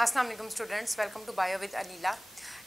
अस्सलाम वालेकुम students welcome to bio with Aleela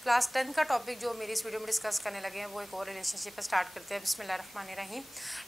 class tenth का टॉपिक जो मेरी इस वीडियो में डिस्कस करने लगे हैं, वो एक और रिलेशनशिप पर स्टार्ट करते हैं। बिस्मिल्लाहिर्रहमानिर्रहीम।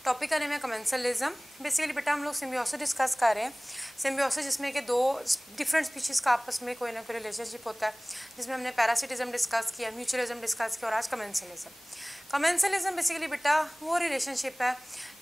टॉपिक का नेम है कमेंसलिज्म बेसिकली बेटा हम लोग सिम्बियोसिस डिस्कस कर रहे हैं। सिम्बियोसिस जिसमें कि दो डिफरेंट स्पीशीज़ का आपस में कोई ना कोई रिलेशनशिप होता है, जिसमें हमने पैरासिटिज्म डिस्कस किया म्यूचुअलिज्म डिस्कस किया और आज कमेंसलिज्म कमेंसलिज्म बेसिकली बेटा, वो रिलेशनशिप है,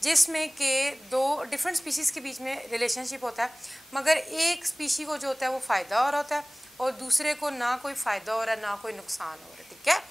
जिसमें कि दो डिफरेंट स्पीशीज़ के बीच में रिलेशनशिप होता है, मगर एक स्पीशी को जो होता है वो फ़ायदा हो रहा होता है, और दूसरे को ना कोई फ़ायदा हो रहा है, ना कोई नुकसान हो रहा है, ठीक है?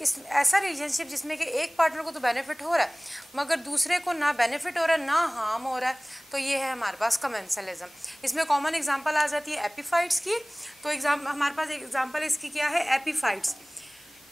इस, ऐसा रिलेशनशिप जिसमें कि एक पार्टनर को तो बेनिफिट हो रहा है, मगर दूसरे को ना बेनिफिट हो रहा है, ना हार्म हो रहा है तो ये है हमारे पास कमेंसलिज्म इसमें कॉमन एग्जांपल आ जाती है एपीफाइट्स की तो एग्ज़ाम हमारे पास एग्जांपल इसकी क्या है? एपीफाइट्स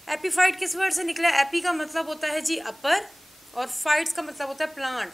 एपीफाइट किस वर्ड से निकला? एपी का मतलब होता है जी अपर और फाइट्स का मतलब होता है प्लांट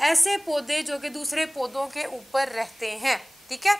ऐसे पौधे जो कि दूसरे पौधों के ऊपर रहते हैं, ठीक है?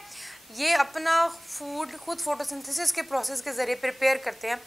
ये अपना फ़ूड खुद फोटोसिंथेसिस के प्रोसेस के ज़रिए प्रिपेयर करते हैं।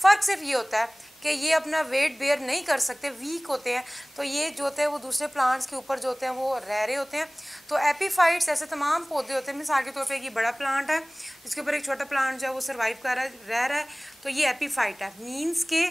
फ़र्क सिर्फ़ ये होता है कि ये अपना वेट बेयर नहीं कर सकते वीक होते हैं। तो ये जो होते हैं, वो दूसरे प्लांट्स के ऊपर जो होते हैं, वो रह रहे होते हैं। तो एपीफाइट्स ऐसे तमाम पौधे होते हैं मिसाल के तौर पर ये बड़ा प्लांट है, इसके ऊपर एक छोटा प्लांट जो है, वो सर्वाइव कर रहा है, रह रहा है। तो ये एपीफाइट है। मीन्स के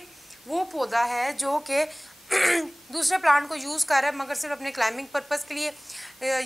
वो पौधा है जो कि दूसरे प्लांट को यूज़ कर रहा है, मगर सिर्फ़ अपने क्लाइंबिंग पर्पज़ के लिए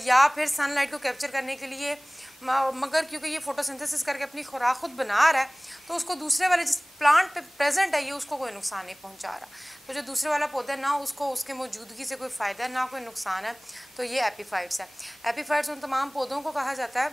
या फिर सनलाइट को कैप्चर करने के लिए मगर क्योंकि ये फोटोसिंथेसिस करके अपनी खुराक खुद बना रहा है तो उसको दूसरे वाले जिस प्लांट पे प्रेजेंट है, ये उसको कोई नुकसान नहीं पहुँचा रहा। तो जो दूसरे वाला पौधा ना उसको उसके मौजूदगी से कोई फ़ायदा, ना कोई नुकसान है तो ये एपीफाइट्स है। एपीफाइट्स उन तमाम पौधों को कहा जाता है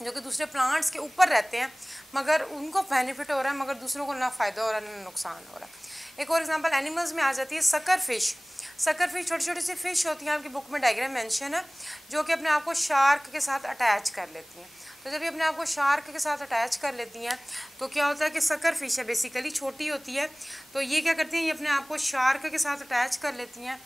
जो कि दूसरे प्लांट्स के ऊपर रहते हैं, मगर उनको बेनिफिट हो रहा है, मगर दूसरों को ना फ़ायदा हो रहा है ना नुकसान हो रहा है। एक और एग्जांपल एनिमल्स में आ जाती है सकर फ़िश सकर फ़िश छोटी छोटी सी फ़िश होती हैं, आपकी बुक में डायग्राम मेंशन है, जो कि अपने आप को शार्क के साथ अटैच कर लेती हैं। तो जब ये अपने आप को शार्क के साथ अटैच कर लेती हैं तो क्या होता है कि सकर फ़िश है बेसिकली छोटी होती है। तो ये क्या करती हैं, ये अपने आप को शार्क के साथ अटैच कर लेती हैं।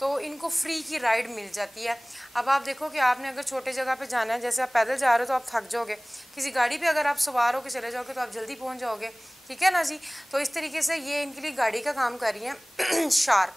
तो इनको फ्री की राइड मिल जाती है। अब आप देखो कि आपने अगर छोटे जगह पे जाना है, जैसे आप पैदल जा रहे हो तो आप थक जाओगे। किसी गाड़ी पे अगर आप सवार होकर चले जाओगे तो आप जल्दी पहुँच जाओगे। ठीक है ना जी? तो इस तरीके से ये इनके लिए गाड़ी का काम कर रही हैं शार्क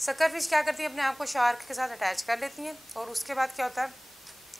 सकर फ़िश क्या करती है? अपने आप को शार्क के साथ अटैच कर लेती हैं और उसके बाद क्या होता है?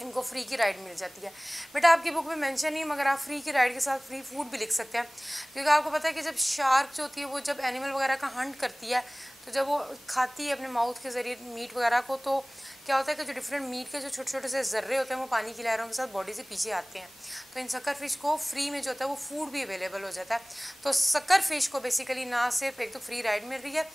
इनको फ्री की राइड मिल जाती है। बेटा, आपकी बुक में मेंशन नहीं मगर आप फ्री की राइड के साथ फ्री फ़ूड भी लिख सकते हैं। क्योंकि आपको पता है कि जब शार्क जो होती है, वो जब एनिमल वगैरह का हंट करती है तो जब वो खाती है अपने माउथ के ज़रिए मीट वगैरह को तो क्या होता है कि जो डिफरेंट मीट के जो छोटे छोटे से जर्रे होते हैं, वो पानी की लहरों के साथ बॉडी से पीछे आते हैं। तो इन सकर फ़िश को फ्री में जो होता है, वो फ़ूड भी अवेलेबल हो जाता है। तो सकर फ़िश को बेसिकली ना सिर्फ़ एक तो फ्री राइड मिल रही है,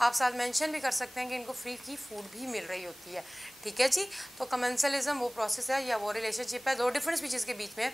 आप साथ मेंशन भी कर सकते हैं कि इनको फ्री की फ़ूड भी मिल रही होती है। ठीक है जी? तो कमेंसलिज्म वो प्रोसेस है या वो रिलेशनशिप है, दो डिफरेंट स्पीचीज़ के बीच में।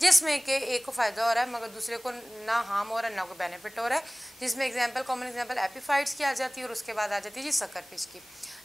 जिसमें कि एक को फ़ायदा हो रहा है, मगर दूसरे को ना हार्म हो रहा है ना को बेनिफिट हो रहा है। जिसमें एग्ज़ाम्पल कॉमन एग्ज़ाम्पल एपीफाइड्स की आ जाती है और उसके बाद आ जाती है जी सकर फ़िश की।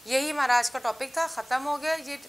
यही हमारा आज का टॉपिक था, ख़त्म हो गया। ये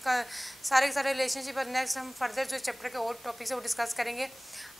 सारे सारे रिलेशनशिप और नेक्स्ट हम फर्दर जो चैप्टर के और टॉपिक्स है वो डिस्कस करेंगे।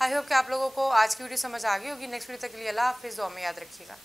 आई होप कि आप लोगों को आज की वीडियो समझ आ गई होगी। नेक्स्ट वीडियो तक के लिए अल्लाह हाफिज़। दुआ में याद रखिएगा।